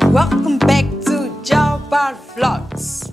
and welcome back to Jabaar Vlogs.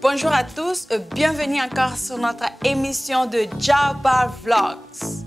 Bonjour à tous et bienvenue encore sur notre émission de Jabaar Vlogs.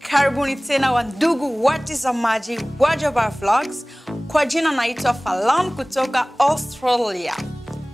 Karibuni tena wandugu watazamaji wa Jabaar Vlogs. Kwa jina naitwa Falone kutoka Australia.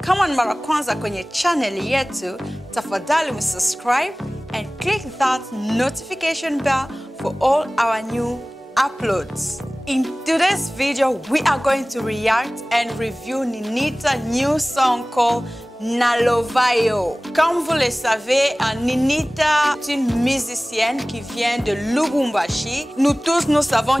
Kama mara kwanza kwenye channel yetu, tafadhali msubscribe and click that notification bell for all our new uploads. In today's video, we are going to react and review Ninita's new song called Nalovayo. Comme vous le savez, Ninita est une musicienne qui vient de Lubumbashi. Nous tous, nous savons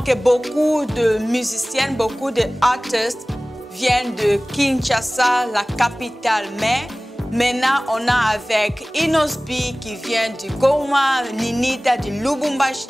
que beaucoup de musiciennes, beaucoup d'artistes viennent de Kinshasa, la capitale, mais Maintenant, on a avec Inosbi qui vient du Goma, Ninita du Lubumbashi,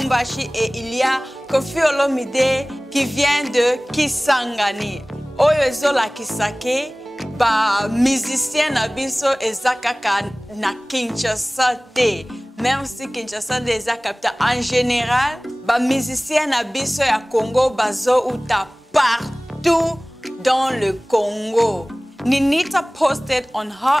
et il y a Kofi Olomide qui vient de Kisangani. Oyo ezolakisake ba musicien na biso eza kaka na Kinshasa te. Même si Kinshasa nde eza capitale, en général, ba musicien na biso ya Congo bazouta partout dans le Congo. Ninita posted on her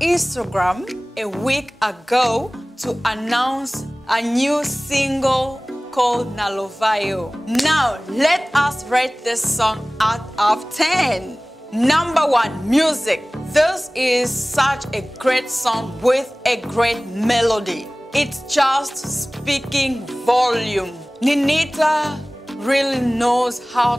Instagram a week ago to announce a new single called Na Lova Yo. Now, let us rate this song out of 10. Number one, music. This is such a great song with a great melody. It's just speaking volume. Ninita really knows how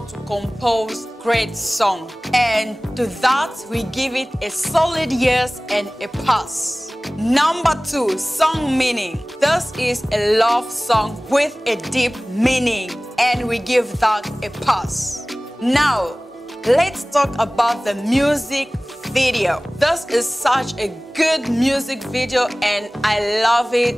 to compose great song. And to that, we give it a solid yes and a pass. Number two, song meaning. This is a love song with a deep meaning, and we give that a pass. Now, let's talk about the music video. This is such a good music video, and I love it.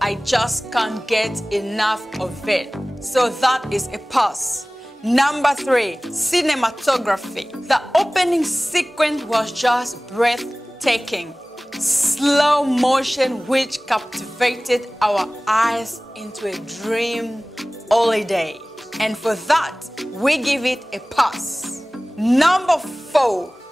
I just can't get enough of it. So that is a pass. Number three, cinematography. The opening sequence was just breathtaking. Slow motion which captivated our eyes into a dream holiday. And for that, we give it a pass. Number four,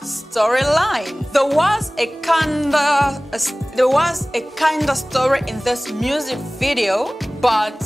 storyline. There was a kinda there was a kinda story in this music video, but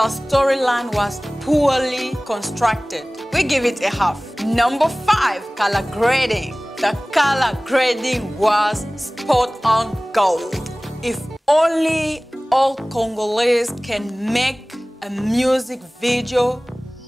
the storyline was poorly constructed. We give it a half. Number five, color grading. The color grading was spot on gold. If only all Congolese can make a music video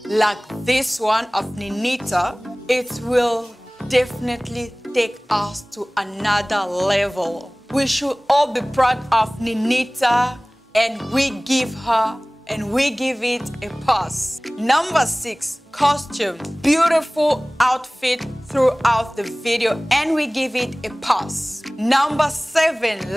like this one of Ninita, it will definitely take us to another level. We should all be proud of Ninita and we give her and we give it a pass. Number six, costume. Beautiful outfit throughout the video and we give it a pass. Number seven,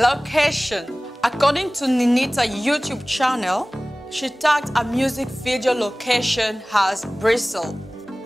location. According to Ninita YouTube channel, she tagged a music video location as Bristol,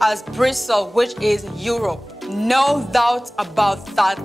as Bristol, which is Europe. No doubt about that.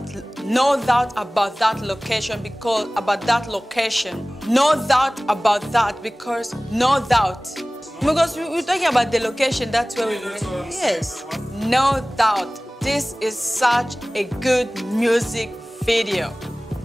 No doubt about that location because about that location. No doubt about that because no doubt. Because we're talking about the location, that's where we Yes. No doubt. This is such a good music video.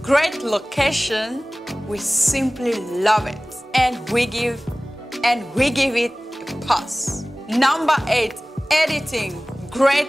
Great location. We simply love it. And we give and we give it a pass. Number eight, editing. Great,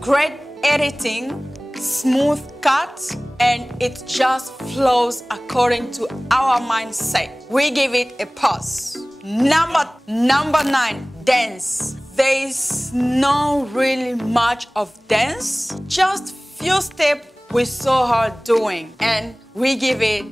great editing, smooth cut, and it just flows according to our mindset. We give it a pass. Number, number nine, dance. There's no really much of dance, just few steps we saw her doing, and we give it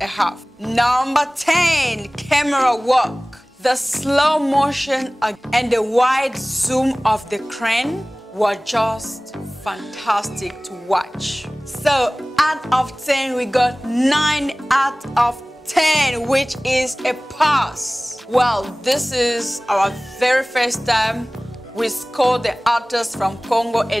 a half. Number 10, camera work. The slow motion and the wide zoom of the crane were just fantastic to watch. So out of 10, we got 9 out of 10, which is a pass. Well, this is our very first time we scored the artist from Congo a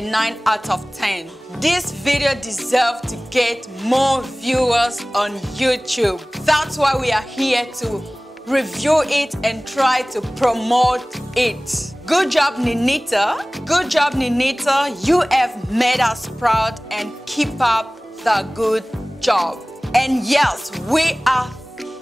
9 out of 10. This video deserves to get more viewers on YouTube. That's why we are here to review it and try to promote it. Good job, Ninita. Good job, Ninita. You have made us proud and keep up the good job. And yes, we are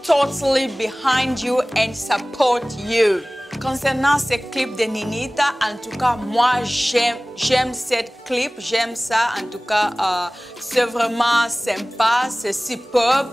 totally behind you and support you. Concernant ce clip de Ninita, en tout cas, moi, j'aime cette clip, j'aime ça. En tout cas, euh, c'est vraiment sympa, c'est superbe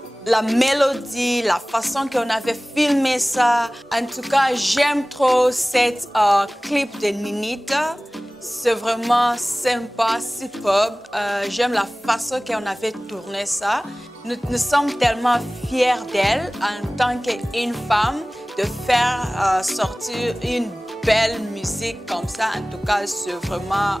la mélodie, la façon qu'on avait filmé ça. En tout cas, j'aime trop cette euh, clip de Ninita. C'est vraiment sympa, superbe. Euh, j'aime la façon qu'on avait tourné ça. Nous, sommes tellement fiers d'elle en tant qu'une femme de faire euh, sortir une belle musique comme ça. En tout cas, c'est vraiment...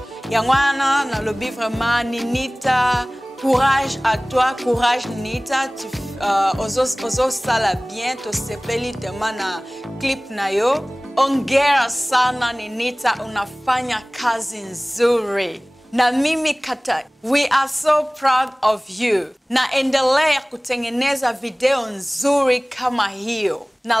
Yangwana, dans le vraiment Ninita. Courage à toi, courage Nita, tu uh, ozosala bien tosepeli tema na clip na yo. Ongera sana Ninita, unafanya kazi nzuri na mimi kata. We are so proud of you. Na endelea kutengeneza video nzuri kama hiyo, na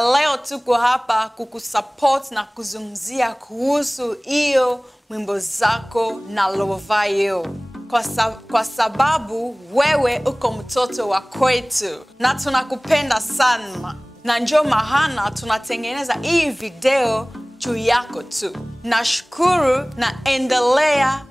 leo tuko hapa kukusupport na kuzungumzia kuhusu hiyo mwimbo zako na Lovayo kwa, sab kwa sababu wewe uko mtoto wa kwetu na tunakupenda sana, na njo mahana tunatengeneza hii video juu yako tu. Nashukuru na endelea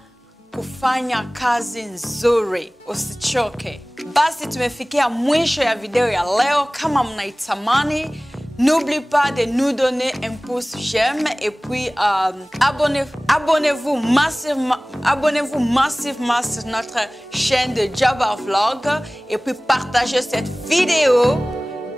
kufanya kazi nzuri, usichoke. Basi tumefikia mwisho ya video ya leo. Kama mnaitamani N'oubliez pas de nous donner un pouce j'aime et puis euh, abonnez-vous abonnez massivement, abonnez massivement sur notre chaîne de Jabba Vlog et puis partagez cette vidéo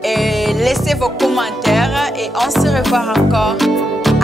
et laissez vos commentaires et on se revoit encore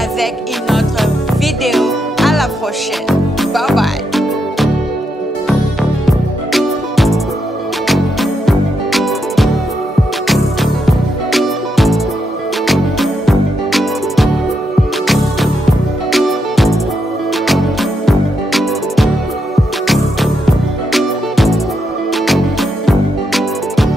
avec une autre vidéo. À la prochaine. Bye bye.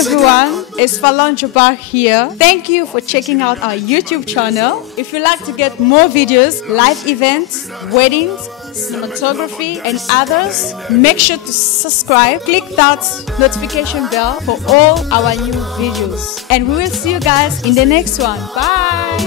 Everyone, it's Falone Jabaar here. Thank you for checking out our YouTube channel. If you'd like to get more videos, live events, weddings, cinematography, and others, make sure to subscribe. Click that notification bell for all our new videos. And we will see you guys in the next one. Bye!